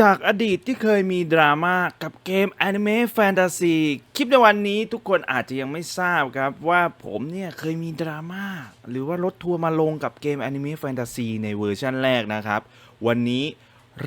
จากอดีตที่เคยมีดราม่ากับเกมแอนิเมะแฟนตาซีคลิปในวันนี้ทุกคนอาจจะยังไม่ทราบครับ ว่าผมเนี่ยเคยมีดราม่าหรือว่ารถทัวร์มาลงกับเกมแอนิเมะแฟนตาซีในเวอร์ชันแรกนะครับ วันนี้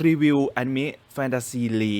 รีวิวแอนิเมะแฟนตาซีลี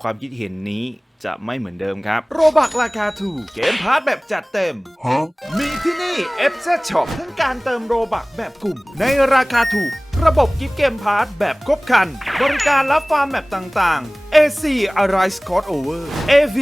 ความคิดเห็นนี้ จะไม่เหมือนเดิมครับ โรบักราคาถูก เกมพาร์ทแบบจัดเต็ม Huh? มีที่นี่ f z Shop ทั้งการเติมโรบักแบบกลุ่ม ในราคาถูก ระบบกิฟต์เกมพาร์ทแบบครบครัน บริการรับฟาร์มแบบต่างๆ AC Arise Crossover AV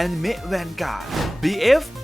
Anime Vanguard BF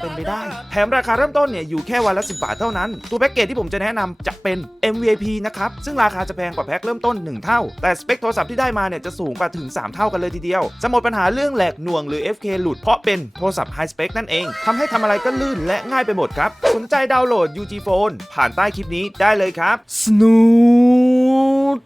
เป็นไปได้ แถมราคาเริ่มต้นเนี่ยอยู่แค่วันละ 10 บาทเท่านั้น ตัวแพ็กเกจที่ผมจะแนะนำจะเป็น MVIP นะครับ ซึ่งราคาจะแพงกว่าแพ็คเริ่มต้น 1 เท่า แต่สเปคโทรศัพท์ที่ได้มาเนี่ยจะสูงกว่าถึง 3 เท่ากันเลยทีเดียว จะหมดปัญหาเรื่องแหลกหน่วงหรือ FK หลุดเพราะเป็นโทรศัพท์ไฮสเปคนั่นเองทำให้ทำอะไรก็ลื่นและง่ายไปหมดครับ สนใจดาวน์โหลด UG Phone ผ่านใต้คลิปนี้ได้เลยครับ Snoot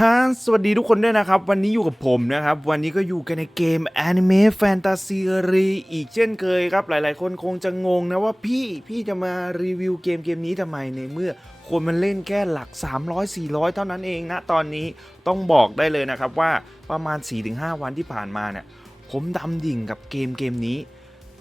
ฮะสวัสดีทุกคนด้วยนะครับ วันนี้อยู่กับผมนะครับ วันนี้ก็อยู่กันในเกม Anime Fantasy รีอีกเช่นเคยครับ หลายๆ คนคงจะงงนะว่าพี่พี่จะมารีวิวเกมเกมนี้ทำไมในเมื่อคนมันเล่นแค่หลัก 300 400 เท่านั้นเองนะ ตอนนี้ต้องบอกได้เลยนะครับว่าประมาณ 4-5 วันที่ผ่านมาเนี่ย ผมดำดิ่งกับเกมเกมนี้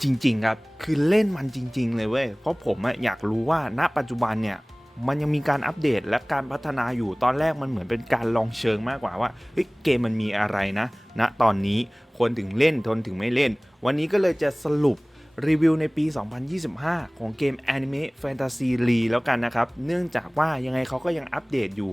จริง ๆ ครับ คือเล่นมันจริง ๆ เลยเว้ยเพราะผมอยากรู้ว่าณปัจจุบันเนี่ย มันยังมีการอัปเดตและการพัฒนาอยู่ตอนแรกมันเหมือนเป็นการลองเชิงมากกว่าว่าเฮ้ยเกมมันมีอะไรนะณตอนนี้คนถึงเล่นทนถึงไม่เล่น วันนี้ก็เลยจะสรุปรีวิวในปี 2025 ของเกม Anime Fantasy l e แล้วกันนะครับ เนื่องจากว่ายังไงเขาก็ยังอัปเดตอยู่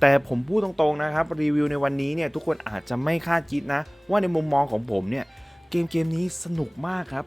แต่ผมพูดตรงๆนะครับ รีวิวในวันนี้เนี่ยทุกคนอาจจะไม่คาดคิดนะ ว่าในมุมมองของผมเนี่ย เกมเกมนี้สนุกมากครับ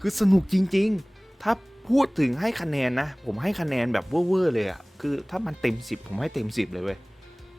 คือสนุกจริงๆ ถ้า พูดถึงให้คะแนนนะ ผมให้คะแนนแบบเว่อร์เลยอะคือถ้ามันเต็ม 10 ผมให้เต็ม 10 เลยเว้ย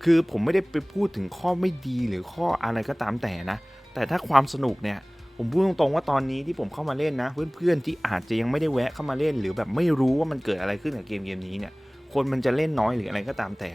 คือผมไม่ได้ไปพูดถึงข้อไม่ดีหรือข้ออะไรก็ตามแต่นะ แต่ถ้าความสนุกเนี่ย ผมพูดตรงๆว่าตอนนี้ที่ผมเข้ามาเล่นนะ เพื่อนๆที่อาจจะยังไม่ได้แวะเข้ามาเล่น หรือแบบไม่รู้ว่ามันเกิดอะไรขึ้นกับเกมเกมนี้เนี่ย คนมันจะเล่นน้อยหรืออะไรก็ตามแต่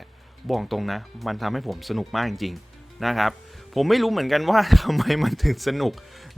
บอกตรงนะ มันทำให้ผมสนุกมากจริงๆนะครับผมไม่รู้เหมือนกันว่าทำไมมันถึงสนุก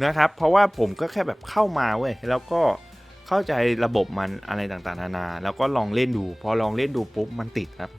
นะครับ เพราะว่าผมก็แค่แบบเข้ามาเว้ยแล้วก็ เข้าใจระบบมันอะไรต่างๆนานา แล้วก็ลองเล่นดู พอลองเล่นดูปุ๊บมันติดครับ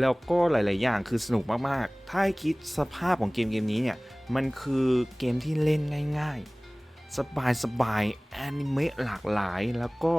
แล้วก็หลาย ๆ อย่างคือสนุกมากๆ ถ้าคิดสภาพของเกมเกมนี้เนี่ย มันคือเกมที่เล่นง่าย ๆ สบายๆแอนิเมะหลากหลายแล้วก็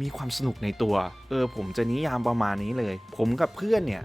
มีความสนุกในตัว เออผมจะนิยามประมาณนี้เลย ผมกับเพื่อนเนี่ย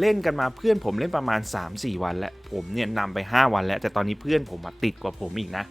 เล่นกันมาเพื่อนผมเล่นประมาณ 3-4 วัน แล้วผมเนี่ยนำไป 5 วันแล้ว แต่ตอนนี้เพื่อนผมมาติดกว่าผมอีกนะ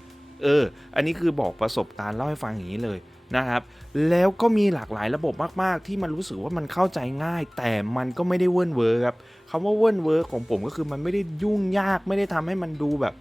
เออ อันนี้คือบอกประสบการณ์เล่าให้ฟังอย่างนี้เลย นะครับ แล้วก็มีหลากหลายระบบมาก ๆ ที่มันรู้สึกว่ามันเข้าใจง่าย แต่มันก็ไม่ได้เวิร์นเวอร์ครับคำว่าเวิร์นเวอร์ของผมก็คือมันไม่ได้ยุ่งยากไม่ได้ทำให้มันดูแบบ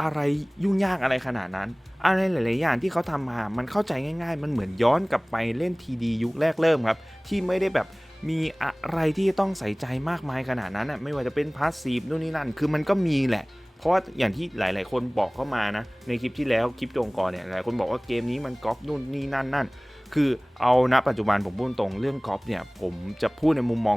อะไรยุ่งยากอะไรขนาดนั้น อะไรหลาย ๆ อย่างที่เขาทำมา มันเข้าใจง่าย ๆ มันเหมือนย้อนกลับไปเล่นทีดียุคแรกเริ่มครับ ที่ไม่ได้แบบมีอะไรที่ต้องใส่ใจมากมายขนาดนั้นอะไม่ว่าจะเป็นพาสซีฟนู่นนี่นั่น คือมันก็มีแหละ เพราะว่าอย่างที่หลาย ๆ คนบอกเข้ามานะในคลิปที่แล้วคลิปจงก่อนเนี่ยหลายคนบอกว่าเกมนี้มันก๊อปนู่นนี่นั่นนั่นคือเอาณปัจจุบันผมพูดตรงเรื่องกอล์ฟเนี่ยผมจะพูดในมุมมอง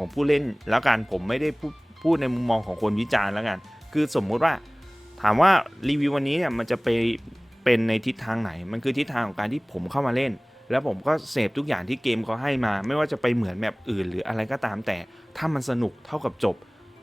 ของผู้เล่น แล้วกันผมไม่ได้พูดพูดในมุมมองของคนวิจารณ์แล้วกัน คือสมมุติว่าถามว่ารีวิววันนี้เนี่ยมันจะไปเป็นในทิศทางไหน มันคือทิศทางของการที่ผมเข้ามาเล่น แล้วผมก็เสพทุกอย่างที่เกมเขาให้มา ไม่ว่าจะไปเหมือนแบบอื่น หรืออะไรก็ตามแต่ถ้ามันสนุกเท่ากับจบ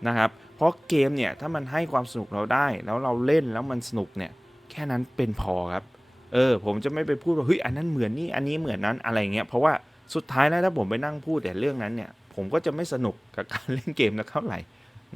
นะครับ เพราะเกมเนี่ยถ้ามันให้ความสนุกเราได้ แล้วเราเล่นแล้วมันสนุกเนี่ยแค่นั้นเป็นพอครับ เออ ผมจะไม่ไปพูดว่าเฮ้ยอันนั้นเหมือนนี่อันนี้เหมือนนั้นอะไรเงี้ยเพราะว่าสุดท้ายแล้วถ้าผมไปนั่งพูดแต่เรื่องนั้นเนี่ย ผมก็จะไม่สนุกกับการเล่นเกมนะเท่าไหร่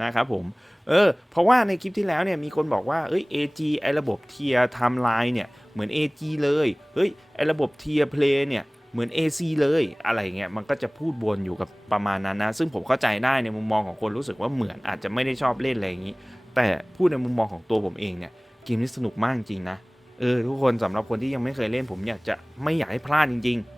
นะครับผม เออ เพราะว่าในคลิปที่แล้วเนี่ยมีคนบอกว่า เอ้ย AG ไอระบบเทียร์ไทม์ไลน์เนี่ย เหมือน AG เลย เฮ้ย ไอระบบเทียร์เพลย์เนี่ย เหมือน AC เลยอะไรเงี้ยมันก็จะพูดวนอยู่กับประมาณนั้นนะ ซึ่งผมเข้าใจได้ในมุมมองของคนรู้สึกว่าเหมือนอาจจะไม่ได้ชอบเล่นอะไรอย่างนี้ แต่พูดในมุมมองของตัวผมเองเนี่ยเกมนี้สนุกมากจริงนะเออทุกคนสำหรับคนที่ยังไม่เคยเล่นผมอยากจะไม่อยากให้พลาดจริง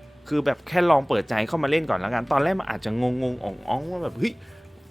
ๆ คือแบบแค่ลองเปิดใจเข้ามาเล่นก่อนแล้วกัน ตอนแรกมันอาจจะงงงๆอ่องๆว่าแบบเฮ้ย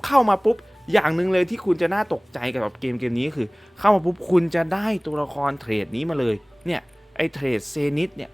เข้ามาปุ๊บอย่างหนึ่งเลยที่คุณจะน่าตกใจกับเกมเกมนี้คือ เข้ามาปุ๊บคุณจะได้ตัวละครเทรดนี้มาเลยเนี่ยไอเทรดเซนิตเนี่ย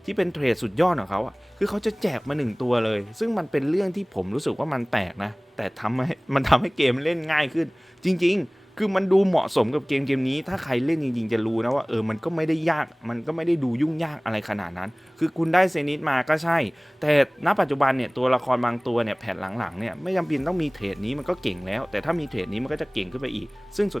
ที่เป็นเทรดสุดยอดของเขาอะคือเขาจะแจกมาหนึ่งตัวเลย ซึ่งมันเป็นเรื่องที่ผมรู้สึกว่ามันแปลกนะ แต่ทำให้มันทำให้เกมเล่นง่ายขึ้น จริง ๆ คือมันดูเหมาะสมกับเกมเกมนี้ ถ้าใครเล่นจริงๆจะรู้นะว่าเออมันก็ไม่ได้ยาก มันก็ไม่ได้ดูยุ่งยากอะไรขนาดนั้น คือคุณได้เซนิตมาก็ใช่ แต่ณปัจจุบันเนี่ยตัวละครบางตัวเนี่ยแผ่นหลังๆเนี่ยไม่จำเป็นต้องมีเทรดนี้มันก็เก่งแล้ว แต่ถ้ามีเทรดนี้มันก็จะเก่งขึ้นไปอีก ซึ่งสุ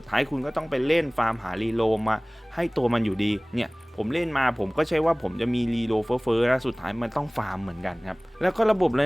ดท้ายคุณก็ต้องไปเล่นฟาร์มหารีโลมาให้ตัวมันอยู่ดีเนี่ยผมเล่นมาผมก็ใช่ว่าผมจะมีรีโลเฟ้อๆนะสุดท้ายมันต้องฟาร์มเหมือนกันครับ แล้วก็ระบบห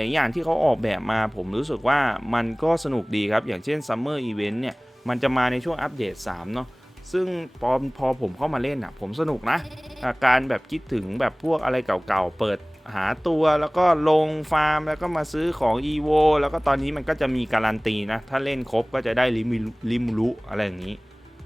ลายๆอย่างที่เขาออกแบบมา ผมรู้สึกว่ามันก็สนุกดีครับ อย่างเช่นซัมเมอร์อีเวนต์เนี่ย มันจะมาในช่วงอัปเดต3เนาะซึ่งพอพอผมเข้ามาเล่นอะ ผมสนุกนะอะการแบบคิดถึงแบบพวกอะไรเก่าๆ เปิดหาตัวแล้วก็ลงฟาร์มแล้วก็มาซื้อของ e v o แล้วก็ตอนนี้มันก็จะมีการันตีนะ ถ้าเล่นครบก็จะได้ลิมิลิมรุอะไรอย่างนี้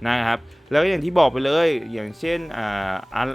นะครับ แล้วอย่างที่บอกไปเลยอย่างเช่นอ่า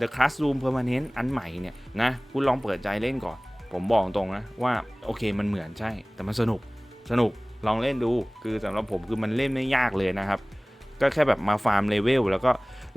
The Classroom Permanent อันใหม่เนี่ยนะคุณลองเปิดใจเล่นก่อน ผมบอกตรงนะว่าโอเคมันเหมือนใช่แต่มันสนุกสนุก ลองเล่นดู คือสำหรับผมคือมันเล่นไม่ยากเลยนะครับ ก็แค่แบบมาฟาร์มเลเวลแล้วก็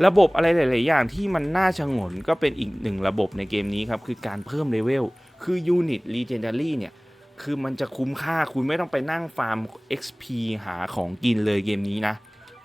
ระบบอะไรหลาย ๆ อย่างที่มันน่าชงนก็เป็นอีกหนึ่งระบบในเกมนี้ครับ คือการเพิ่มเลเวล คือยูนิต Legendary เนี่ย คือมันจะคุ้มค่าคุณไม่ต้องไปนั่งฟาร์ม XP หาของกินเลยเกมนี้นะ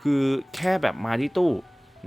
คือแค่แบบมาที่ตู้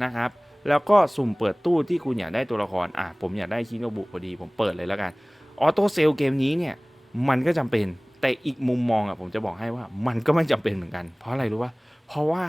นะครับ แล้วก็สุ่มเปิดตู้ที่คุณอยากได้ตัวละคร อะผมอยากได้ชิโนบุพอดี ผมเปิดเลยแล้วกัน ออโต้เซลเกมนี้เนี่ย มันก็จำเป็น แต่อีกมุมมองอะผมจะบอกให้ว่ามันก็ไม่จำเป็นเหมือนกัน เพราะอะไรรู้ป่ะเพราะว่า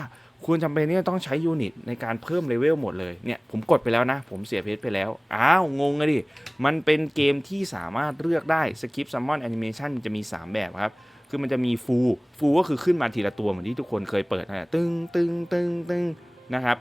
คุณจำเป็นที่จะต้องใช้ยูนิตในการเพิ่มเลเวลหมดเลยเนี่ยผมกดไปแล้วนะ ผมเสียเพชรไปแล้ว อ้าวงงอะดิ มันเป็นเกมที่สามารถเลือกได้สคริปต์ซัมมอนแอนิเมชันจะมี 3 แบบครับ คือมันจะมีฟูลฟูลก็คือขึ้นมาทีละตัวเหมือนที่ทุกคนเคยเปิดนะตึงตึงตึงตึงนะครับ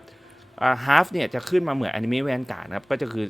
อ่าฮาฟเนี่ยจะขึ้นมาเหมือนแอนิเมะแวนการ์ดครับก็จะคือ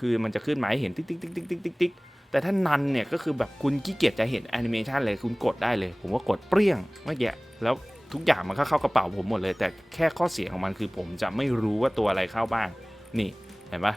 คือมันจะขึ้นมาให้เห็นติ๊กติ๊กติ๊กติ๊กติ๊กติ๊กติ๊ก แต่ถ้านันเนี่ยก็คือแบบคุณขี้เกียจจะเห็นแอนิเมชันเลยคุณกดได้เลย ผมก็กดเปรี้ยงเมื่อกี้แล้วทุกอย่างมันก็เข้ากระเป๋าผมหมดเลย แต่แค่ข้อเสียของมันคือผมจะไม่รู้ว่าตัวอะไรเข้าบ้าง นี่เห็นปะ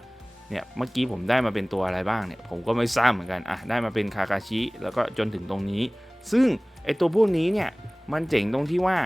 เนี่ยเมื่อกี้ผมได้มาเป็นตัวอะไรบ้างเนี่ยผมก็ไม่ทราบเหมือนกันอะได้มาเป็นคาคาชิแล้วก็จนถึงตรงนี้ ซึ่งไอตัวพวกนี้เนี่ยมันเจ๋งตรงที่ว่า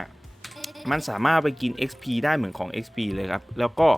มันสามารถไปกิน XP ได้เหมือนของ XP เลยครับ แล้วก็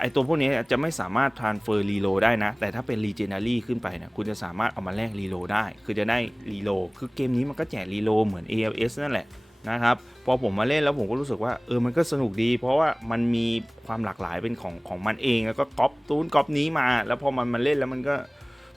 ไอตัวพวกนี้จะไม่สามารถ transfer reload ได้นะ แต่ถ้าเป็น legendary ขึ้นไปเนี่ยคุณจะสามารถเอามาแลก reload ได้ คือจะได้ reload คือเกมนี้มันก็แจก reload เหมือน ALS นั่นแหละนะครับ พอผมมาเล่นแล้วผมก็รู้สึกว่าเออมันก็สนุกดี เพราะว่ามันมีความหลากหลายเป็นของของมันเอง แล้วก็ก๊อปตูนก๊อปนี้มา แล้วพอมันมาเล่นแล้วมันก็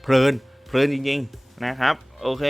เพลินเพลินจริงๆนะครับโอเค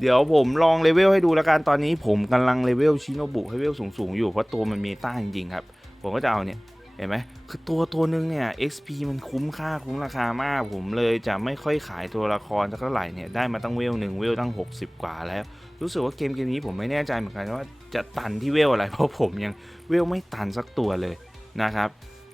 เดี๋ยวผมลองเลเวลให้ดูแล้วกันตอนนี้ผมกำลังเลเวลชิโนบุให้เวลสูงๆอยู่เพราะตัวมันเมตาจริงๆครับผมก็จะเอาเนี่ย เห็นไหมคือตัวตัวหนึ่งเนี่ย XP มันคุ้มค่าคุ้มราคามาก ผมเลยจะไม่ค่อยขายตัวละครสักเท่าไหร่เนี่ย ได้มาตั้งเวลหนึ่งเวลตั้ง 60 กว่าแล้ว รู้สึกว่าเกมเกมนี้ผมไม่แน่ใจเหมือนกันว่าจะตันที่เวลอะไร เพราะผมยังเวลไม่ตันสักตัวเลยนะครับ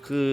คือ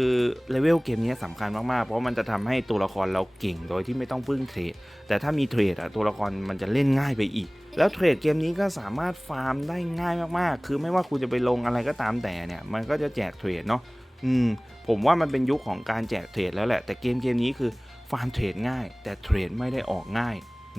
เลเวลเกมนี้สำคัญมาก ๆ เพราะมันจะทำให้ตัวละครเราเก่งโดยที่ไม่ต้องพึ่งเทรด แต่ถ้ามีเทรดอะตัวละครมันจะเล่นง่ายไปอีกแล้วเทรดเกมนี้ก็สามารถฟาร์มได้ง่ายมากๆ คือไม่ว่าคุณจะไปลงอะไรก็ตามแต่เนี่ย มันก็จะแจกเทรดเนาะ อืมผมว่ามันเป็นยุคของการแจกเทรดแล้วแหละ แต่เกมเกมนี้คือฟาร์มเทรดง่าย แต่เทรดไม่ได้ออกง่าย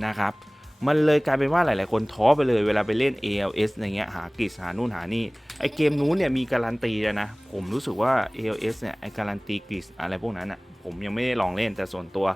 นะครับ มันเลยกลายเป็นว่าหลาย ๆ คนท้อไปเลยเวลาไปเล่น ALS อะไรเงี้ยหากริดหานู่นหานี่ไอเกมนู้นเนี่ยมีการันตีแล้วนะ ผมรู้สึกว่า ALS เนี่ยไอการันตีกริดอะไรพวกนั้นอะผมยังไม่ได้ลองเล่นแต่ส่วนตัว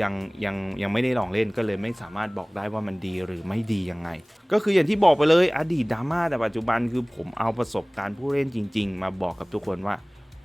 ยังยังยังไม่ได้ลองเล่นก็เลยไม่สามารถบอกได้ว่ามันดีหรือไม่ดียังไง ก็คืออย่างที่บอกไปเลยอดีตดราม่าแต่ปัจจุบันคือผมเอาประสบการณ์ผู้เล่นจริง ๆ มาบอกกับทุกคนว่า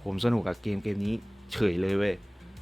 ผมสนุกกับเกมเกมนี้เฉยเลยเว้ย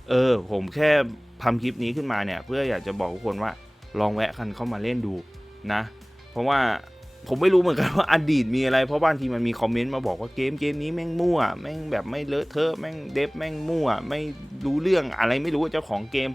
เออ ผมแค่ทำคลิปนี้ขึ้นมาเนี่ย เพื่ออยากจะบอกทุกคนว่าลองแวะกันเข้ามาเล่นดูนะ เพราะว่าผมไม่รู้เหมือนกันว่าอดีตมีอะไร เพราะบางทีมันมีคอมเมนต์มาบอกว่าเกมเกมนี้แม่งมั่ว แม่งแบบไม่เลอะเทอะแม่งเดฟแม่งมั่ว ไม่รู้เรื่องอะไรไม่รู้ว่าเจ้าของเกม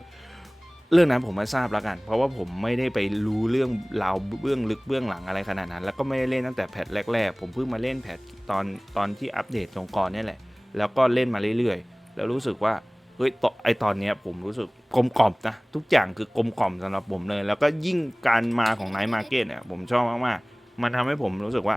เรื่องนั้นผมไม่ทราบแล้วกัน เพราะว่าผมไม่ได้ไปรู้เรื่องราวเบื้องลึกเบื้องหลังอะไรขนาดนั้น แล้วก็ไม่ได้เล่นตั้งแต่แพทแรกๆ ผมเพิ่งมาเล่นแพทตอนตอนที่อัปเดตตรงก่อนนี่แหละ แล้วก็เล่นมาเรื่อยๆ แล้วรู้สึกว่าเฮ้ยไอตอนเนี้ยผมรู้สึกกลมกล่อมนะทุกอย่างคือกลมกล่อมสำหรับผมเลย แล้วก็ยิ่งการมาของไนท์มาร์เก็ตเนี่ยผมชอบมากๆ มันทำให้ผมรู้สึกว่า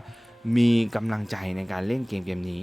มีกำลังใจในการเล่นเกมเกมนี้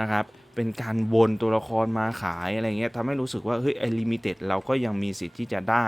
นะครับเป็นการวนตัวละครมาขายอะไรเงี้ยทำให้รู้สึกว่าเฮ้ยไอลิมิเต็ดเราก็ยังมีสิทธิ์ที่จะได้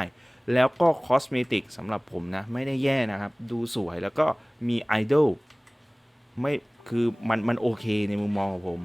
แล้วก็คอสเมติกสำหรับผมนะ ไม่ได้แย่นะครับ ดูสวยแล้วก็มีไอดอลไม่คือมันมันโอเคในมุมมองของผม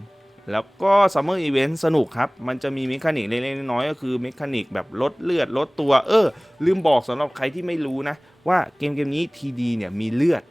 แล้วก็ซัมเมอร์อีเวนต์สนุกครับ มันจะมีเมคานิกเล็กๆน้อยๆก็คือเมคานิกแบบลดเลือดลดตัว เออ ลืมบอกสำหรับใครที่ไม่รู้นะ ว่าเกมเกมนี้ทีดีเนี่ยมีเลือด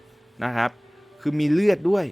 นะครับ คือมีเลือดด้วย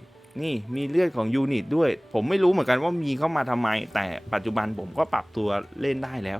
นี่มีเลือดของยูนิตด้วย ผมไม่รู้เหมือนกันว่ามีเข้ามาทำไม แต่ปัจจุบันผมก็ปรับตัวเล่นได้แล้ว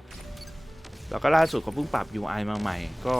แล้วก็ล่าสุดเขาเพิ่งปรับ UI มาใหม่ ก็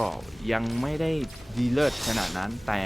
ยังไม่ได้ดีเลิศขนาดนั้นแต่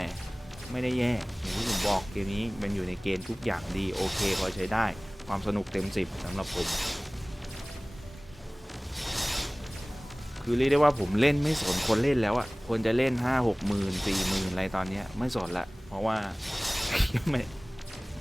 ไม่ได้แย่อย่างที่ผมบอกเกมนี้มันอยู่ในเกณฑ์ทุกอย่างดีโอเคพอใช้ได้ ความสนุกเต็ม 10สำหรับผม คือเรียกได้ว่าผมเล่นไม่สนคนเล่นแล้วอะ่ะคนจะเล่น 5 6หมื่นสี่หมื่นอะไรตอนเนี้ยไม่สนละ เพราะว่าไม่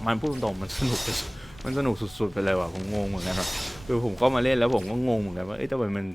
มันพูดตรงมันสนุกมันสนุกสุด ๆ ไปเลยว่ะผมงงเหมือนกันครับคือผมก็มาเล่นแล้วผมก็งงเหมือนกันว่าเอ๊ะทำไมมัน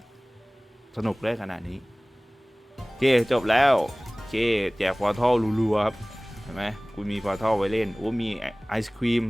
สนุกได้ขนาดนี้โอเคจบแล้วโอเคแจกพอทัลรัวๆครับ ห็นไหมคุณมีพอร์ทัลไว้เล่นโอ้มีไอศครีม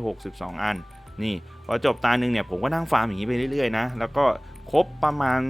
962 อัน นี่ พอจบตาหนึ่งเนี่ย ผมก็นั่งฟาร์มอย่างนี้ไปเรื่อยๆนะ แล้วก็ครบประมาณ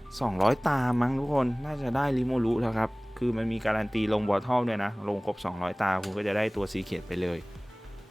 200 ตามั้งทุกคน น่าจะได้ลิโมรุแล้วครับ คือมันมีการันตีลงบอททัลด้วยนะ ลงครบ 200 ตา คุณก็จะได้ตัวซีเคดไปเลย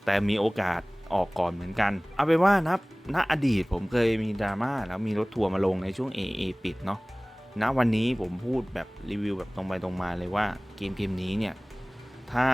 แต่มีโอกาสออกก่อนเหมือนกัน เอาเป็นว่านะณอดีตผมเคยมีดราม่าแล้วมีรถทัวร์มาลงในช่วง AA ปิดเนาะณวันนี้ผมพูดแบบรีวิวแบบตรงไปตรงมาเลยว่าเกมเกมนี้เนี่ย ถ้า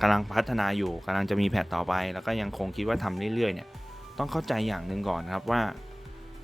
กำลังพัฒนาอยู่กำลังจะมีแพทต่อไป แล้วก็ยังคงคิดว่าทำเรื่อยๆเนี่ยต้องเข้าใจอย่างหนึ่งก่อนครับว่า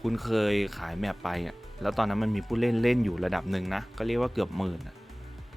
คุณเคยขายแมปไปแล้วตอนนั้นมันมีผู้เล่นเล่นอยู่ระดับหนึ่งนะก็เรียกว่าเกือบหมื่น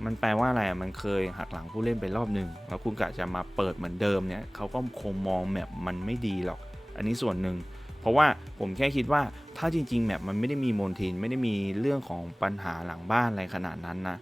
มันแปลว่าอะไรมันเคยหักหลังผู้เล่นไปรอบหนึ่งแล้วคุณกะจะมาเปิดเหมือนเดิมเนี่ยเขาก็คงมองแมปมันไม่ดีหรอก อันนี้ส่วนหนึ่งเพราะว่าผมแค่คิดว่าถ้าจริงๆแมปมันไม่ได้มีโมนทินไม่ได้มีเรื่องของปัญหาหลังบ้านอะไรขนาดนั้นนะ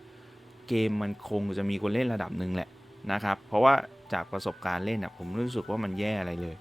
เกมมันคงจะมีคนเล่นระดับหนึ่งแหละ นะครับ เพราะว่าจากประสบการณ์เล่นอะผมรู้สึกว่ามันแย่อะไรเลย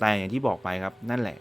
แต่อย่างที่บอกไปครับนั่นแหละ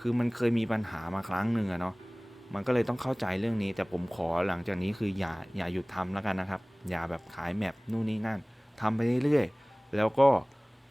คือมันเคยมีปัญหามาครั้งหนึ่งอะเนาะมันก็เลยต้องเข้าใจเรื่องนี้ แต่ผมขอหลังจากนี้คืออย่าอย่าหยุดทำแล้วกันนะครับ อย่าแบบขายแมปนู่นนี่นั่นทำไปเรื่อยๆ แล้วก็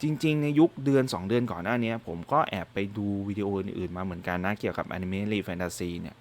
จริง ๆ ในยุคเดือน 2 เดือนก่อนหน้านี้ผมก็แอบไปดูวิดีโออื่นๆมาเหมือนกันนะ เกี่ยวกับอนิเมะรีแฟนตาซีเนี่ย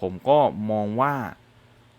ผมก็มองว่า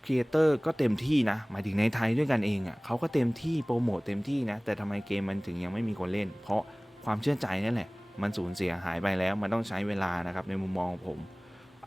ครีเอเตอร์ก็เต็มที่นะ หมายถึงในไทยด้วยกันเองอะ่ะเขาก็เต็มที่โปรโมทเต็มที่นะ แต่ทำไมเกมมันถึงยังไม่มีคนเล่น เพราะความเชื่อใจนั่นแหละ มันสูญเสียหายไปแล้ว มันต้องใช้เวลานะครับในมุมมองผม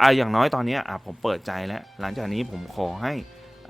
อะอย่างน้อยตอนนี้อะผมเปิดใจแล้ว หลังจากนี้ผมขอให้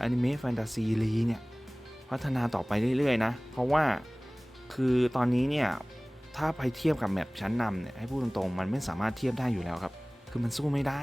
อนิเมะแฟนตาซีรีเนี่ย พัฒนาต่อไปเรื่อยๆนะ เพราะว่าคือตอนนี้เนี่ย ถ้าไปเทียบกับแมปชั้นนำเนี่ยให้พูดตรงๆ มันไม่สามารถเทียบได้อยู่แล้วครับ คือมันสู้ไม่ได้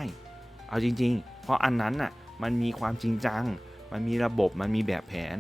เอาจริง ๆ เพราะอันนั้นน่ะ มันมีความจริงจัง มันมีระบบมันมีแบบแผน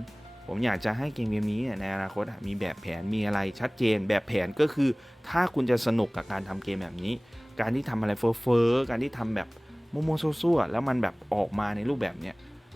ผมอยากจะให้เกมเกมนี้ในอนาคตมีแบบแผนมีอะไรชัดเจน แบบแผนก็คือ ถ้าคุณจะสนุกกับการทำเกมแบบนี้ การที่ทำอะไรเฟ้อๆการที่ทำแบบโมโมโซซัวแล้วมันแบบออกมาในรูปแบบเนี้ย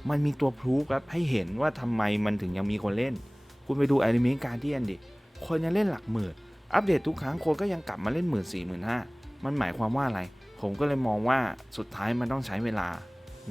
มันมีตัวพรูครับให้เห็นว่าทำไมมันถึงยังมีคนเล่น คุณไปดูอนิเมะการเดียนดิคนยังเล่นหลักหมื่นอัปเดตทุกครั้งคนก็ยังกลับมาเล่นหมื่นสี่หมื่นห้ามันหมายความว่าอะไร ผมก็เลยมองว่าสุดท้ายมันต้องใช้เวลา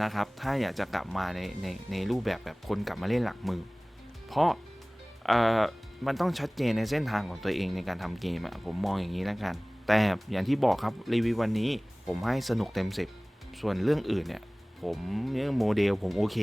นะครับ ถ้าอยากจะกลับมาในในในรูปแบบแบบคนกลับมาเล่นหลักมือ เพราะมันต้องชัดเจนในเส้นทางของตัวเองในการทำเกมอะผมมองอย่างนี้แล้วกัน แต่อย่างที่บอกครับรีวิววันนี้ผมให้สนุกเต็มสิบส่วนเรื่องอื่นเนี่ยผมเรื่องโมเดลผมโอเค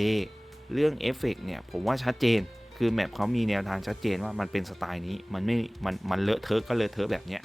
เรื่องเอฟเฟกเนี่ยผมว่าชัดเจนคือแมปเขามีแนวทางชัดเจนว่ามันเป็นสไตล์นี้มันไม่มันมันเลอะเทอะก็เลอะเทอะแบบเนี้ย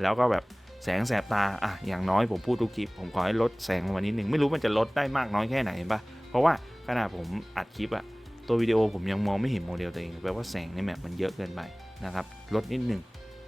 แล้วก็แบบ แสงแสบตาอะอย่างน้อยผมพูดทุกคลิปผมขอให้ลดแสงลงมานิดนึงไม่รู้มันจะลดได้มากน้อยแค่ไหนเห็นปะเพราะว่าขนาดผมอัดคลิปอะตัววิดีโอผมยังมองไม่เห็นโมเดลตัวเองแปลว่าแสงในแมปมันเยอะเกินไปนะครับลดนิดหนึ่ง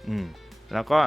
อืมแล้วก็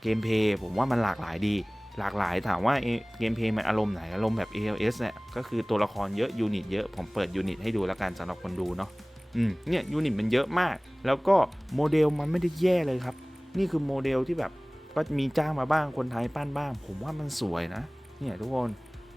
เกมเพย์ผมว่ามันหลากหลายดี หลากหลายถามว่าเอเกมเพย์มันอารมณ์ไหนอารมณ์แบบ ALS เนี่ยก็คือตัวละครเยอะยูนิตเยอะผมเปิดยูนิตให้ดูแล้วกันสำหรับคนดูเนาะอืมเนี่ยยูนิตมันเยอะมาก แล้วก็โมเดลมันไม่ได้แย่เลยครับ นี่คือโมเดลที่แบบ ก็มีจ้างมาบ้างคนไทยปั้นบ้าง ผมว่ามันสวยนะ เนี่ยทุกคน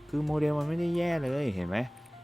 คือโมเดลมันไม่ได้แย่เลยเห็นไหม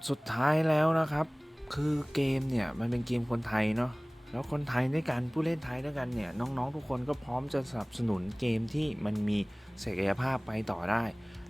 สุดท้ายแล้วนะครับ คือเกมเนี่ยมันเป็นเกมคนไทยเนาะแล้วคนไทยด้วยกันผู้เล่นไทยด้วยกันเนี่ยน้องๆ ทุกคนก็พร้อมจะสนับสนุนเกมที่มันมีศักยภาพไปต่อได้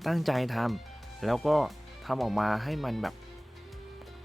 ตั้งใจทำแล้วก็ทำออกมาให้มันแบบ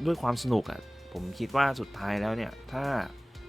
ด้วยความสนุกอะ่ะผมคิดว่าสุดท้ายแล้วเนี่ยถ้า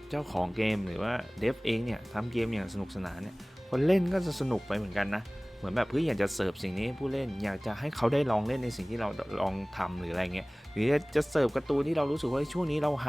เจ้าของเกมหรือว่าเดฟเองเนี่ยทำเกมอย่างสนุกสนานเนี่ย คนเล่นก็จะสนุกไปเหมือนกันนะ เหมือนแบบเพื่ออยากจะเสิร์ฟสิ่งนี้ให้ผู้เล่น อยากจะให้เขาได้ลองเล่นในสิ่งที่เราลองทำหรืออะไรเงี้ย หรือจะเสิร์ฟการ์ตูนที่เรารู้สึกว่าช่วงนี้เราไฮ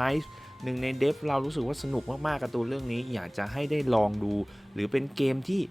หนึ่งในเดฟเรารู้สึกว่าสนุกมากๆการ์ตูนเรื่องนี้ อยากจะให้ได้ลองดู หรือเป็นเกมที่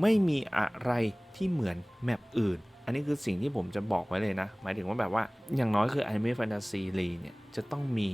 ไม่มีอะไรที่เหมือนแมปอื่น อันนี้คือสิ่งที่ผมจะบอกไว้เลยนะ หมายถึงว่าแบบว่า อย่างน้อยคือ Anime Fantasy l e เนี่ย จะต้องมี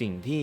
สิ่งที่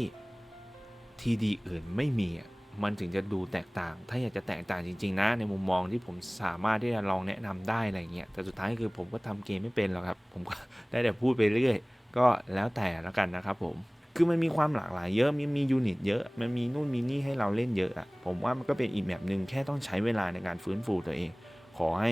ทีดีอื่นไม่มีอะ มันถึงจะดูแตกต่าง ถ้าอยากจะแตกต่างจริง ๆ นะ ในมุมมองที่ผมสามารถที่จะลองแนะนำได้อะไรเงี้ยแต่สุดท้ายคือผมก็ทำเกมไม่เป็นหรอกครับ ผมก็ได้แต่พูดไปเรื่อย ก็แล้วแต่แล้วกันนะครับผมคือมันมีความหลากหลายเยอะมันมียูนิตเยอะ มันมีนู่นมีนี่ให้เราเล่นเยอะอะผมว่ามันก็เป็นอีกแบบหนึ่งแค่ต้องใช้เวลาในการฟื้นฟูตัวเอง ขอให้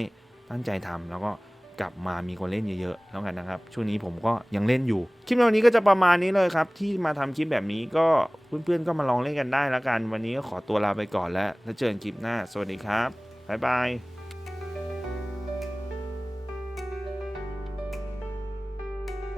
ตั้งใจทำแล้วก็ กลับมามีคนเล่นเยอะๆแล้วกันนะครับ ช่วงนี้ผมก็ยังเล่นอยู่ คลิปวันนี้ก็จะประมาณนี้เลยครับ ที่มาทำคลิปแบบนี้ก็เพื่อนๆก็มาลองเล่นกันได้แล้วกัน วันนี้ก็ขอตัวลาไปก่อนแล้วแล้วเจอกันคลิปหน้า สวัสดีครับบ๊ายบาย